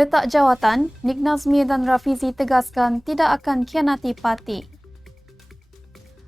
Letak jawatan, Nik Nazmi dan Rafizi tegaskan tidak akan kianati parti.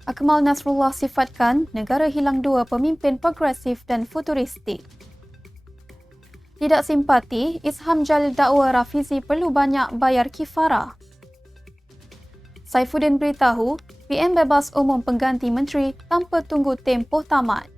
Akmal Nasrullah sifatkan negara hilang dua pemimpin progresif dan futuristik. Tidak simpati, Isham Jalil dakwa Rafizi perlu banyak bayar kifarah. Saifuddin beritahu, PM bebas umum pengganti menteri tanpa tunggu tempoh tamat.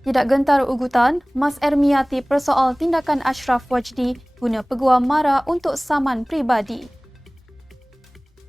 Tidak gentar ugutan, Mas Ermiati persoal tindakan Ashraf Wajdi guna peguam mara untuk saman pribadi.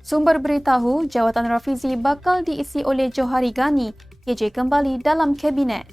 Sumber beritahu jawatan Rafizi bakal diisi oleh Johari Gani, KJ kembali dalam kabinet.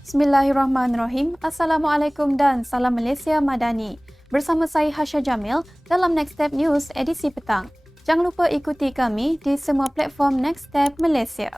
Bismillahirrahmanirrahim. Assalamualaikum dan salam Malaysia Madani. Bersama saya Hasha Jamil dalam Next Step News edisi petang. Jangan lupa ikuti kami di semua platform Next Step Malaysia.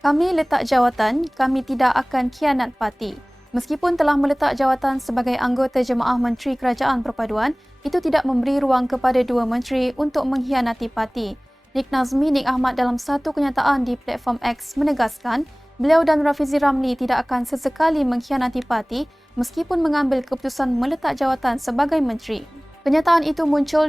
Kami letak jawatan, kami tidak akan kianat parti. Meskipun telah meletak jawatan sebagai anggota Jemaah Menteri Kerajaan Perpaduan, itu tidak memberi ruang kepada dua menteri untuk mengkhianati parti. Nik Nazmi Nik Ahmad dalam satu kenyataan di platform X menegaskan beliau dan Rafizi Ramli tidak akan sesekali mengkhianati parti meskipun mengambil keputusan meletak jawatan sebagai menteri. Kenyataan itu muncul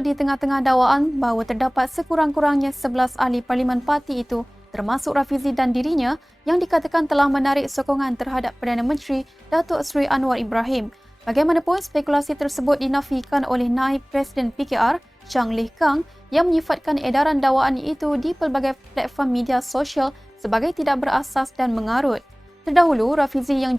di tengah-tengah dakwaan bahawa terdapat sekurang-kurangnya 11 ahli parlimen parti itu termasuk Rafizi dan dirinya yang dikatakan telah menarik sokongan terhadap Perdana Menteri Datuk Seri Anwar Ibrahim. Bagaimanapun spekulasi tersebut dinafikan oleh naib Presiden PKR Chang Lih Kang yang menyifatkan edaran dakwaan itu di pelbagai platform media sosial sebagai tidak berasas dan mengarut. Terdahulu, Rafizi yang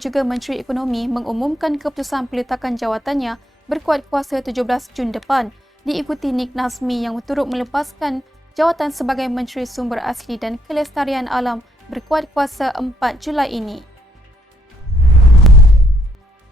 juga Menteri Ekonomi mengumumkan keputusan peletakan jawatannya berkuat kuasa 17 Jun depan diikuti Nik Nazmi yang turut melepaskan jawatan sebagai Menteri Sumber Asli dan Kelestarian Alam berkuat kuasa 4 Julai ini.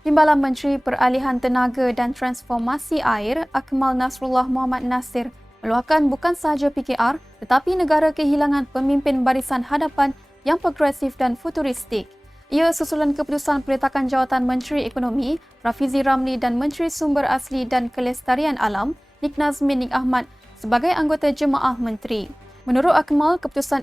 Timbalan Menteri Peralihan Tenaga dan Transformasi Air Akmal Nasrullah Muhammad Nasir meluahkan bukan sahaja PKR tetapi negara kehilangan pemimpin barisan hadapan yang progresif dan futuristik. Ia susulan keputusan peletakan jawatan Menteri Ekonomi Rafizi Ramli dan Menteri Sumber Asli dan Kelestarian Alam Nik Nazmin Nik Ahmad sebagai anggota jemaah menteri. Menurut Akmal, keputusan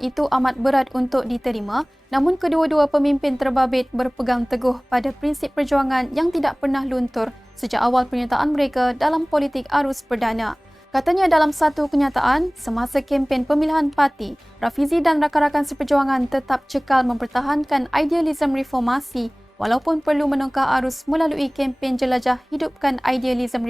itu amat berat untuk diterima namun kedua-dua pemimpin terbabit berpegang teguh pada prinsip perjuangan yang tidak pernah luntur sejak awal pernyataan mereka dalam politik arus perdana. Katanya dalam satu kenyataan, semasa kempen pemilihan parti, Rafizi dan rakan-rakan seperjuangan tetap cekal mempertahankan idealisme reformasi walaupun perlu menongkar arus melalui kempen jelajah hidupkan idealisme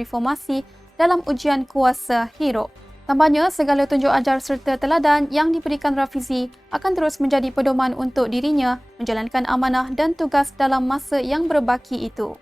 reformasi dalam ujian kuasa hero. Tambahnya, segala tunjuk ajar serta teladan yang diberikan Rafizi akan terus menjadi pedoman untuk dirinya menjalankan amanah dan tugas dalam masa yang berbaki itu.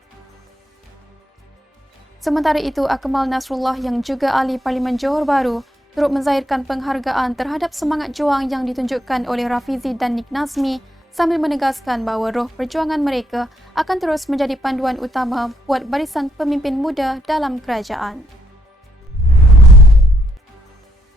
Sementara itu, Akmal Nasrullah yang juga ahli Parlimen Johor Bahru turut menzahirkan penghargaan terhadap semangat juang yang ditunjukkan oleh Rafizi dan Nik Nazmi sambil menegaskan bahawa roh perjuangan mereka akan terus menjadi panduan utama buat barisan pemimpin muda dalam kerajaan.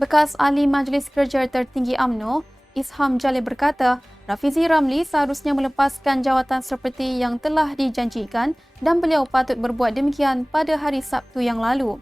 Bekas ahli Majlis Kerja Tertinggi AMNO, Isham Jalil berkata, Rafizi Ramli seharusnya melepaskan jawatan seperti yang telah dijanjikan dan beliau patut berbuat demikian pada hari Sabtu yang lalu.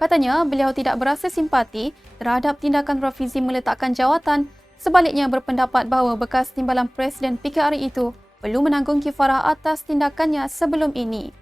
Katanya, beliau tidak berasa simpati terhadap tindakan Rafizi meletakkan jawatan sebaliknya berpendapat bahawa bekas timbalan Presiden PKR itu perlu menanggung kifarah atas tindakannya sebelum ini.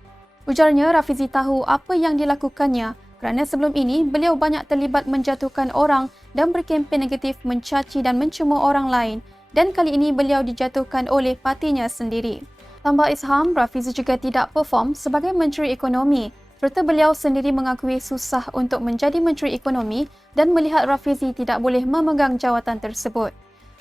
Ujarnya, Rafizi tahu apa yang dilakukannya kerana sebelum ini beliau banyak terlibat menjatuhkan orang dan berkempen negatif mencaci dan mencemooh orang lain dan kali ini beliau dijatuhkan oleh partinya sendiri. Tambah Isham, Rafizi juga tidak perform sebagai Menteri Ekonomi serta beliau sendiri mengakui susah untuk menjadi Menteri Ekonomi dan melihat Rafizi tidak boleh memegang jawatan tersebut.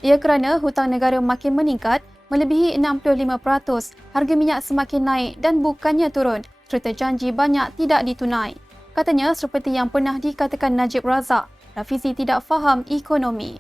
Ia kerana hutang negara makin meningkat melebihi 65%, harga minyak semakin naik dan bukannya turun serta janji banyak tidak ditunai. Katanya seperti yang pernah dikatakan Najib Razak, Rafizi tidak faham ekonomi.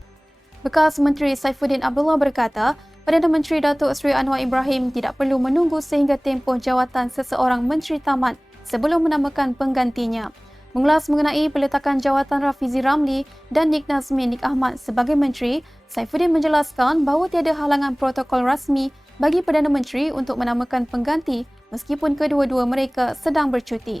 Bekas Menteri Saifuddin Abdullah berkata, Perdana Menteri Datuk Seri Anwar Ibrahim tidak perlu menunggu sehingga tempoh jawatan seseorang menteri tamat sebelum menamakan penggantinya. Mengulas mengenai peletakan jawatan Rafizi Ramli dan Nik Nazmi Nik Ahmad sebagai menteri, Saifuddin menjelaskan bahawa tiada halangan protokol rasmi bagi Perdana Menteri untuk menamakan pengganti meskipun kedua-dua mereka sedang bercuti.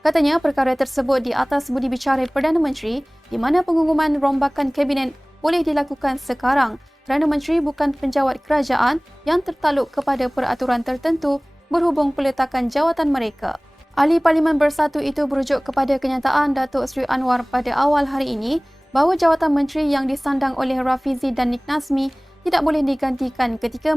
Katanya perkara tersebut di atas budi bicara Perdana Menteri di mana pengumuman rombakan kabinet boleh dilakukan sekarang Perdana Menteri bukan penjawat kerajaan yang tertaluk kepada peraturan tertentu berhubung peletakan jawatan mereka. Ahli Parlimen Bersatu itu berujuk kepada kenyataan Datuk Seri Anwar pada awal hari ini bahawa jawatan menteri yang disandang oleh Rafizi dan Nik Nazmi tidak boleh digantikan ketika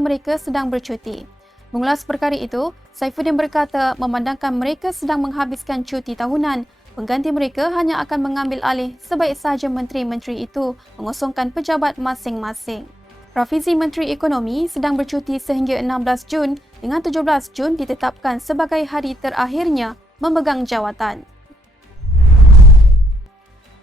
mereka sedang bercuti. Mengulas perkara itu, Saifuddin berkata memandangkan mereka sedang menghabiskan cuti tahunan, pengganti mereka hanya akan mengambil alih sebaik sahaja menteri-menteri itu mengosongkan pejabat masing-masing. Rafizi Menteri Ekonomi sedang bercuti sehingga 16 Jun dengan 17 Jun ditetapkan sebagai hari terakhirnya memegang jawatan.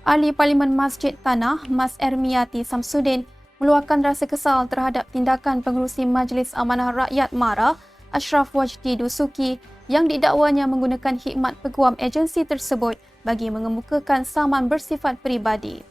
Ahli Parlimen Masjid Tanah, Mas Ermiati Samsudin meluahkan rasa kesal terhadap tindakan pengerusi Majlis Amanah Rakyat MARA, Ashraf Wajdi Dusuki yang didakwanya menggunakan khidmat peguam agensi tersebut bagi mengemukakan saman bersifat peribadi.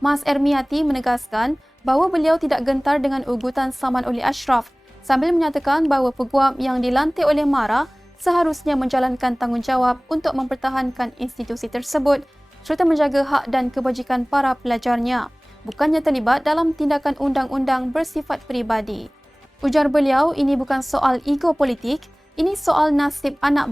Mas Ermiati menegaskan bahawa beliau tidak gentar dengan ugutan saman oleh Ashraf sambil menyatakan bahawa peguam yang dilantik oleh MARA seharusnya menjalankan tanggungjawab untuk mempertahankan institusi tersebut serta menjaga hak dan kebajikan para pelajarnya bukannya terlibat dalam tindakan undang-undang bersifat peribadi. Ujar beliau, ini bukan soal ego politik, ini soal nasib anak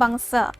bangsa.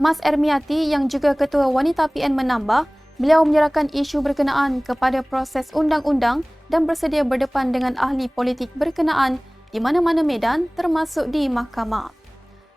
Mas Ermiati yang juga Ketua Wanita PN menambah, beliau menyerahkan isu berkenaan kepada proses undang-undang dan bersedia berdepan dengan ahli politik berkenaan di mana-mana medan termasuk di mahkamah.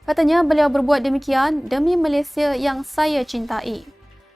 Katanya beliau berbuat demikian demi Malaysia yang saya cintai.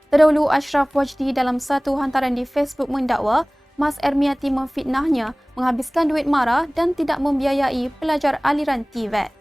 Terdahulu Ashraf Wajdi dalam satu hantaran di Facebook mendakwa Mas Ermiati memfitnahnya menghabiskan duit mara dan tidak membiayai pelajar aliran TVET.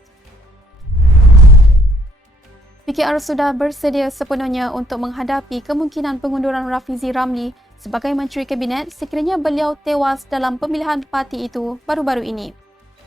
PKR sudah bersedia sepenuhnya untuk menghadapi kemungkinan pengunduran Rafizi Ramli sebagai Menteri Kabinet sekiranya beliau tewas dalam pemilihan parti itu baru-baru ini.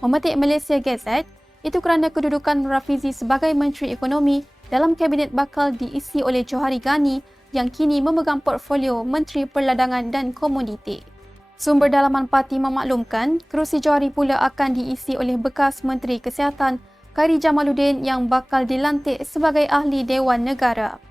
Memetik Malaysia Gazette, itu kerana kedudukan Rafizi sebagai Menteri Ekonomi dalam Kabinet bakal diisi oleh Johari Ghani yang kini memegang portfolio Menteri Perladangan dan Komoditi. Sumber dalaman parti memaklumkan, kerusi Johari pula akan diisi oleh bekas Menteri Kesihatan Khairi Jamaluddin yang bakal dilantik sebagai ahli Dewan Negara.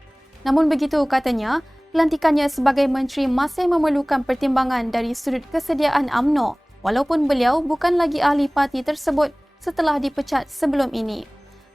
Namun begitu katanya, pelantikannya sebagai menteri masih memerlukan pertimbangan dari sudut kesediaan AMNO walaupun beliau bukan lagi ahli parti tersebut setelah dipecat sebelum ini.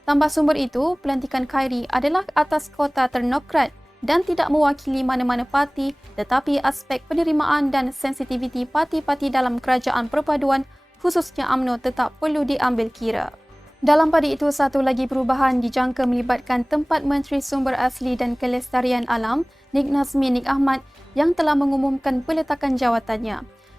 Tambah sumber itu, pelantikan Khairi adalah atas kota ternokrat dan tidak mewakili mana-mana parti tetapi aspek penerimaan dan sensitiviti parti-parti dalam kerajaan perpaduan khususnya AMNO tetap perlu diambil kira. Dalam pada itu, satu lagi perubahan dijangka melibatkan tempat Menteri Sumber Asli dan Kelestarian Alam, Nik Nazmi Nik Ahmad yang telah mengumumkan peletakan jawatannya.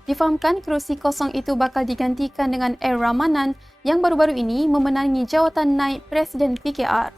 Difahamkan kerusi kosong itu bakal digantikan dengan Air Ramanan yang baru-baru ini memenangi jawatan naik Presiden PKR.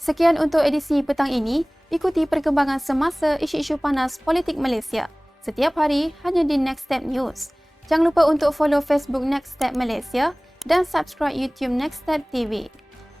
Sekian untuk edisi petang ini. Ikuti perkembangan semasa isu-isu panas politik Malaysia. Setiap hari hanya di Next Step News. Jangan lupa untuk follow Facebook Next Step Malaysia dan subscribe YouTube Next Step TV.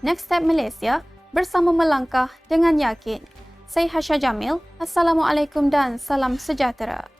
Next Step Malaysia bersama melangkah dengan yakin. Saya Hasha Jamil. Assalamualaikum dan salam sejahtera.